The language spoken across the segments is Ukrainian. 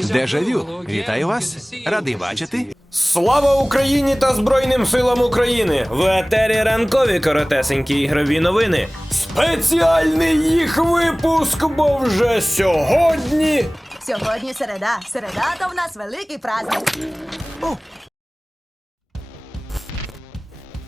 Дежавю, вітаю вас. Радий бачити. Слава Україні та Збройним силам України! В етері ранкові коротесенькі ігрові новини. Спеціальний їх випуск, бо вже сьогодні. Сьогодні середа. Середа то в нас великий праздник.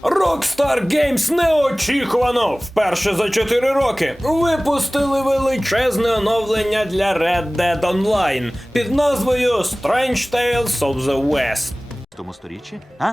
Rockstar Games неочікувано вперше за 4 роки випустили величезне оновлення для Red Dead Online під назвою Strange Tales of the West. тому сторіччі? А?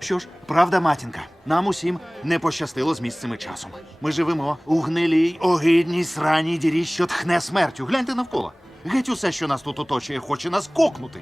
Що ж, правда, матінка, нам усім не пощастило з місцем і часом. Ми живемо у гнилій, огидній сраній дірі, що тхне смертю. Гляньте навколо. Геть усе, що нас тут оточує, хоче нас кокнути.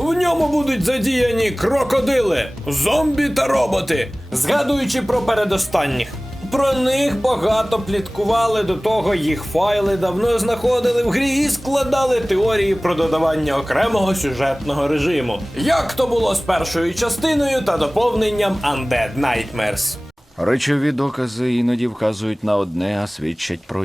В ньому будуть задіяні крокодили, зомбі та роботи, згадуючи про передостанніх. Про них багато пліткували до того, їх файли давно знаходили в грі і складали теорії про додавання окремого сюжетного режиму. Як то було з першою частиною та доповненням Undead Nightmares. Речові докази іноді вказують на одне, а свідчать про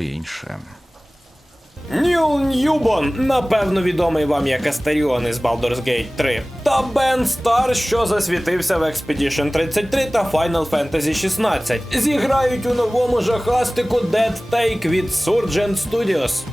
інше. Ніл Ньюбон, напевно відомий вам як Астеріон із Baldur's Gate 3, та Бен Стар, що засвітився в Expedition 33 та Final Fantasy 16, зіграють у новому жахастику Dead Take від Surgeon Studios.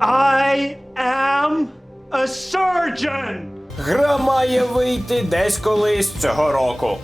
I am a surgeon! Гра має вийти десь колись цього року.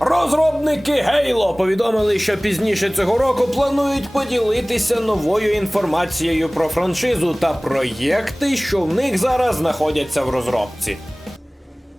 Розробники Halo повідомили, що пізніше цього року планують поділитися новою інформацією про франшизу та проєкти, що в них зараз знаходяться в розробці.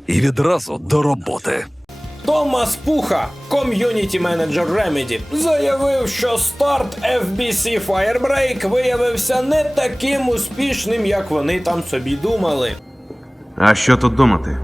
І відразу до роботи. Томас Пуха, ком'юніті менеджер Remedy, заявив, що старт FBC Firebreak виявився не таким успішним, як вони там собі думали. А що тут думати?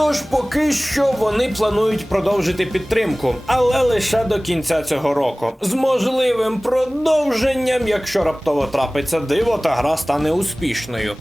Тож поки що вони планують продовжити підтримку, але лише до кінця цього року, з можливим продовженням, якщо раптово трапиться диво та гра стане успішною.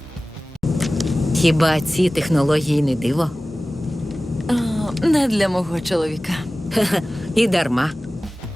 Хіба ці технології не диво? Не для мого чоловіка. І дарма.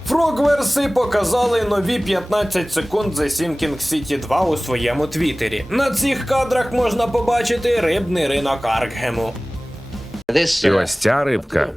Фрогверси показали нові 15 секунд The Sinking City 2 у своєму твіттері. На цих кадрах можна побачити рибний ринок Аркгему. І ось ця рибка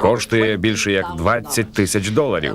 коштує більше як 20 тисяч доларів.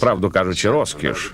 Правду кажучи, розкіш.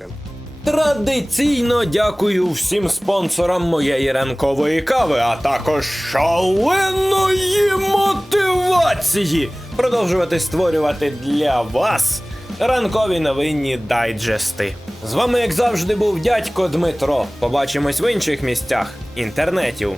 Традиційно дякую всім спонсорам моєї ранкової кави, а також шаленої мотивації продовжувати створювати для вас ранкові новинні дайджести. З вами, як завжди, був дядько Дмитро. Побачимось в інших місцях інтернетів.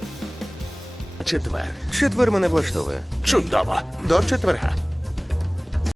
Четвер. Четвер мене влаштовує. Чудово. До четверга.